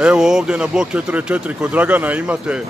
Evo ovdje na blok 44 kod Dragana imate e,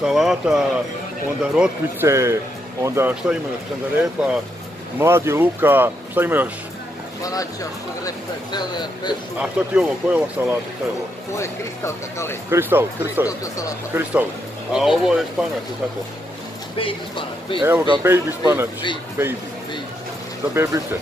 salata, onda rotkvice, onda šta ima još, sangarepa, mladi luka, šta ima još? Panaća, šugrepe, celer, pešu. A što ti je ovo, koja je ova salata, šta je ovo? To je kristal kakale. Kristal, kristal, salata. kristal. A ovo je španac, je tako? Baby baby, Evo ga, baby Baby, baby, baby. za bebice.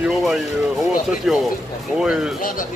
I ovaj, e, ovo ti je ovo? Ovo je Mlada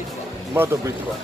mada bitva,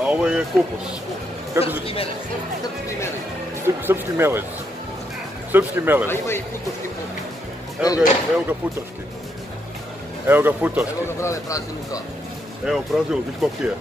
a ovo je kupus. Kako Srpski melec. Srpski melec. Srp- srpski melec. A ima i putoški put. Evo ga, evo ga putoški. Evo ga putoški. Evo ga brale prazi luka. Evo praziluk, viš koliko je.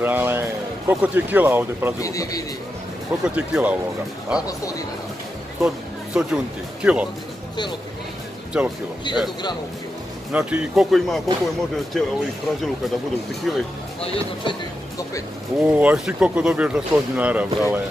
Brale. Koliko ti je kila ovdje praziluka? Vidi, vidi. Koliko ti je kila ovoga? A? Oko 100 dinara. 100, 100 džunti. Kilo. Celo Celo kilo. E. 1000 grama u kilo. Znači, koliko ima, koliko je može cijelo ovih praziluka da budu ti kili? Ma jedno 4 do 5. U, a ti koliko dobiješ za 100 dinara, brale?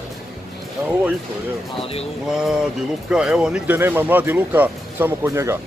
A ovo isto, evo. Mladi luk. Mladi Luka, evo nigde nema mladi Luka, samo kod njega.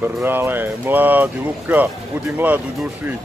Brale, mladi Luka, budi mlad u duši.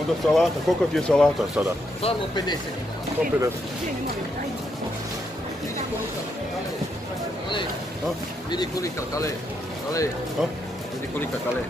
Onda salata, koliko ti je salata sada? Samo 50 dinara. 150. Ale, A? vidi kolika, kale. Ale, Vidi kolika, kale.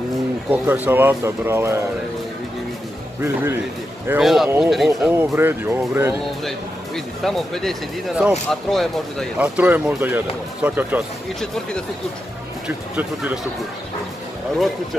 U, kolika je salata, brale. Ale, vidi, vidi. Vidi, vidi. E, ovo, ovo, puterica. ovo vredi, ovo vredi. Ovo vredi. Vidi, samo 50 dinara, Samo- a troje može da jede. A troje možda jede, svaka čast. I četvrti da se uključi. Čet- Četvrti da se kući. A rotkvice?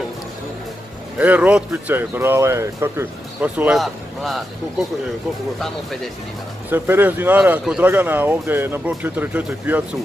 E, rotkvice, brale, kako, pa su lepe. Mlad, mlad. Ko- Koliko je, koliko je? Samo 50 dinara. Se 50 dinara kod Dragana ovdje na blok 44 pijacu,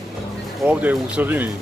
ovdje u sredini.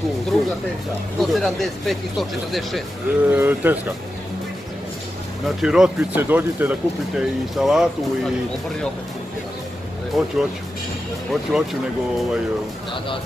Tu, tu, Druga teča, 175 i 146. e, Teska. Znači rotkvice, dođite da kupite i salatu i Obrni opet. hoću, hoću. Hoću, hoću, nego ovaj... e, Da, da, da.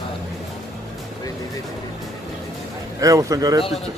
Evo sam ga repice.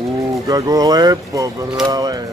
U, kako lepo, brale.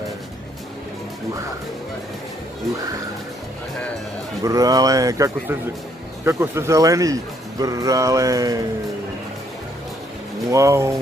Uh, uh, brale, kako ste, kako ste zeleni, brale. Wow.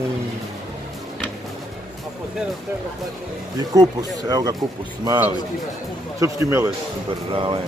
I kupus, evo ga kupus, mali. Srpski melec, brale.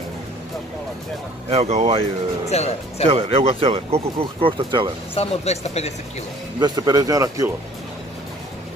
Evo ga ovaj... e, Celer, celer. Evo ga celer. Koliko, košta celer? Samo 250 kilo. 250 dinara kilo.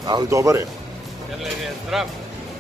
Ali dobar je. Celer je zdrav.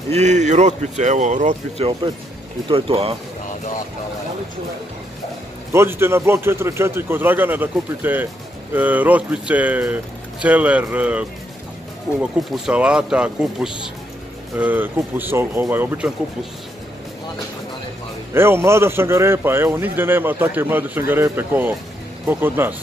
I, i rotpice, evo, rotpice opet. I to je to, a? Da, da, kale. Dođite na blok 44 kod Dragana da kupite e, rotpice, celer, e, kupus salata, kupus, e, kupus, ovaj, običan kupus. Evo, mlada šangarepa, evo, nigde nema takve mlade šangarepe ko, ko kod nas.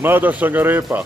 Mlada šangarepa.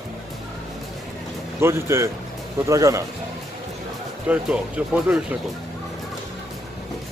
Dođite kod Dragana. To je to. Če pozdraviš nekog?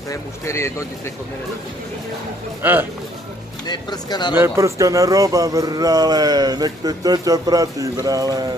Sve mušterije dođite kod mene da kupite. E, Neprskaná roba. Neprskaná roba, brale. Nechte tě pratý, brale.